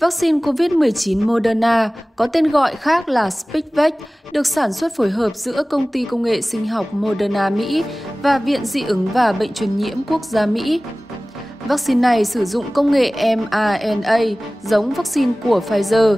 Vaccine COVID-19 Moderna, có tên gọi khác là Spikevax, được sản xuất phối hợp giữa công ty công nghệ sinh học Moderna Mỹ và Viện Dị ứng và Bệnh truyền nhiễm quốc gia Mỹ. Vaccine này sử dụng công nghệ mRNA giống vaccine của Pfizer,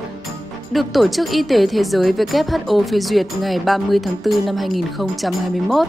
được Tổ chức Y tế Thế giới WHO phê duyệt ngày 30 tháng 4 năm 2021.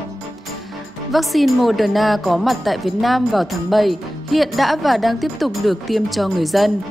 Vaccine Moderna có mặt tại Việt Nam vào tháng 7, hiện đã và đang tiếp tục được tiêm cho người dân.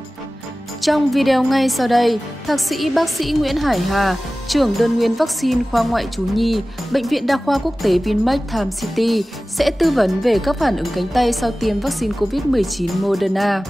Trong video ngay sau đây, Thạc sĩ bác sĩ Nguyễn Hải Hà, trưởng đơn nguyên vaccine khoa ngoại trú nhi, Bệnh viện Đa khoa Quốc tế Vinmec Time City sẽ tư vấn về các phản ứng cánh tay sau tiêm vaccine COVID-19 Moderna.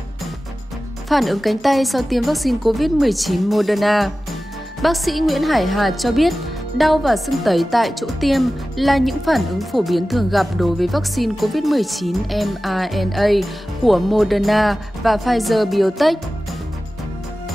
Phản ứng cánh tay sau tiêm vaccine COVID-19 Moderna Bác sĩ Nguyễn Hải Hà cho biết, đau và sưng tấy tại chỗ tiêm là những phản ứng phổ biến thường gặp đối với vaccine COVID-19 mRNA của Moderna và Pfizer Biotech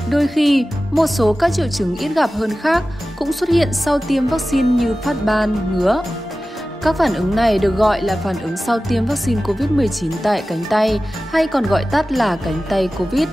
Đôi khi, một số các triệu chứng ít gặp hơn khác cũng xuất hiện sau tiêm vaccine như phát ban, ngứa. Các phản ứng này được gọi là phản ứng sau tiêm vaccine COVID-19 tại cánh tay hay còn gọi tắt là cánh tay COVID.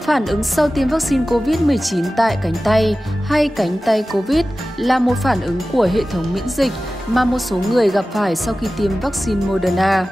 Phản ứng sau tiêm vaccine COVID-19 tại cánh tay hay cánh tay COVID là một phản ứng của hệ thống miễn dịch mà một số người gặp phải sau khi tiêm vaccine Moderna.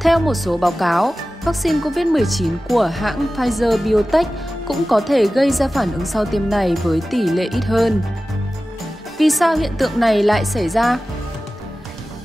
Theo một số báo cáo, vaccine COVID-19 của hãng Pfizer Biotech cũng có thể gây ra phản ứng sau tiêm này với tỷ lệ ít hơn. Vì sao hiện tượng này lại xảy ra?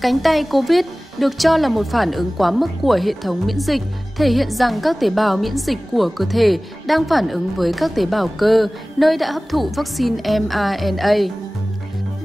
Cánh tay COVID được cho là một phản ứng quá mức của hệ thống miễn dịch, thể hiện rằng các tế bào miễn dịch của cơ thể đang phản ứng với các tế bào cơ, nơi đã hấp thụ vaccine mRNA.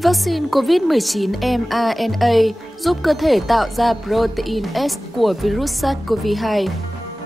Vaccine COVID-19 mRNA giúp cơ thể tạo ra protein S của virus SARS-CoV-2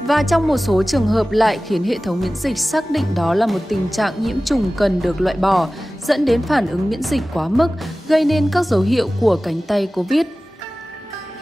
và trong một số trường hợp lại khiến hệ thống miễn dịch xác định đó là một tình trạng nhiễm trùng cần được loại bỏ, dẫn đến phản ứng miễn dịch quá mức, gây nên các dấu hiệu của cánh tay COVID.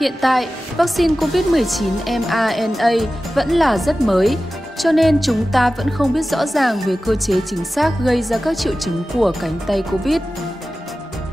Hiện tại, vaccine COVID-19 mRNA vẫn là rất mới, cho nên chúng ta vẫn không biết rõ ràng về cơ chế chính xác gây ra các triệu chứng của cánh tay COVID.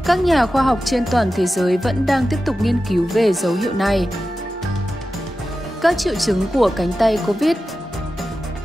Các nhà khoa học trên toàn thế giới vẫn đang tiếp tục nghiên cứu về dấu hiệu này. Các triệu chứng của cánh tay COVID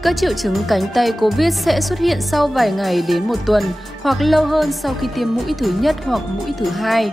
Các triệu chứng cánh tay COVID sẽ xuất hiện sau vài ngày đến một tuần hoặc lâu hơn sau khi tiêm mũi thứ nhất hoặc mũi thứ hai.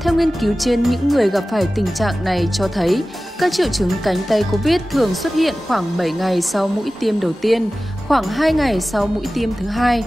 Theo nghiên cứu trên, những người gặp phải tình trạng này cho thấy các triệu chứng cánh tay COVID thường xuất hiện khoảng 7 ngày sau mũi tiêm đầu tiên, khoảng 2 ngày sau mũi tiêm thứ hai.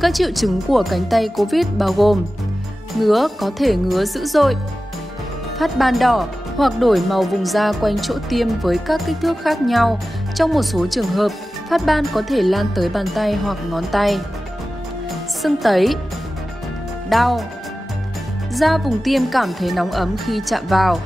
Các triệu chứng của cánh tay COVID bao gồm ngứa có thể ngứa dữ dội, phát ban đỏ hoặc đổi màu vùng da quanh chỗ tiêm với các kích thước khác nhau. Trong một số trường hợp, phát ban có thể lan tới bàn tay hoặc ngón tay. Sưng tấy Đau Da vùng tiêm cảm thấy nóng ấm khi chạm vào.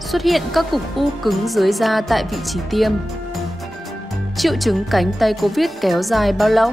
Xuất hiện các cục u cứng dưới da tại vị trí tiêm. Triệu chứng cánh tay COVID kéo dài bao lâu?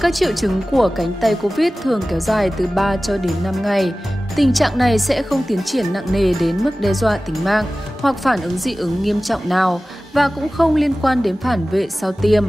Các triệu chứng của cánh tay COVID thường kéo dài từ 3 cho đến 5 ngày. Tình trạng này sẽ không tiến triển nặng nề đến mức đe dọa tính mạng hoặc phản ứng dị ứng nghiêm trọng nào và cũng không liên quan đến phản vệ sau tiêm.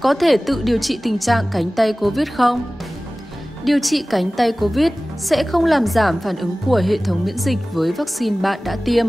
Có thể tự điều trị tình trạng cánh tay COVID không? Điều trị cánh tay COVID sẽ không làm giảm phản ứng của hệ thống miễn dịch với vaccine bạn đã tiêm.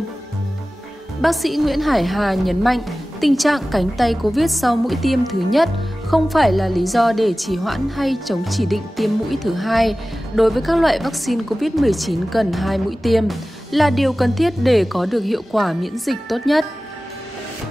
Bác sĩ Nguyễn Hải Hà nhấn mạnh, tình trạng cánh tay COVID sau mũi tiêm thứ nhất không phải là lý do để trì hoãn hay chống chỉ định tiêm mũi thứ hai đối với các loại vaccine COVID-19 cần hai mũi tiêm là điều cần thiết để có được hiệu quả miễn dịch tốt nhất.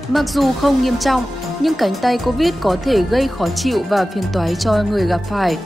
Mặc dù không nghiêm trọng, nhưng cánh tay COVID có thể gây khó chịu và phiền toái cho người gặp phải.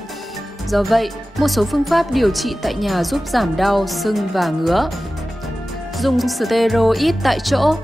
Do vậy, một số phương pháp điều trị tại nhà giúp giảm đau, sưng và ngứa. Dùng steroid tại chỗ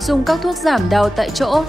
Dùng các thuốc giảm đau tại chỗ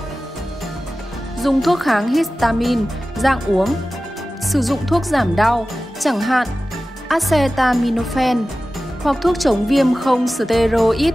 Dùng thuốc kháng histamine, dạng uống Sử dụng thuốc giảm đau, chẳng hạn acetaminophen hoặc thuốc chống viêm không steroid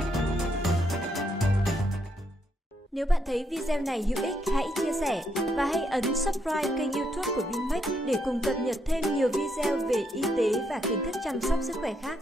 nếu bạn thấy video này hữu ích, hãy chia sẻ và hãy ấn subscribe kênh youtube của Vinmec để cùng cập nhật thêm nhiều video về y tế và kiến thức chăm sóc sức khỏe khác.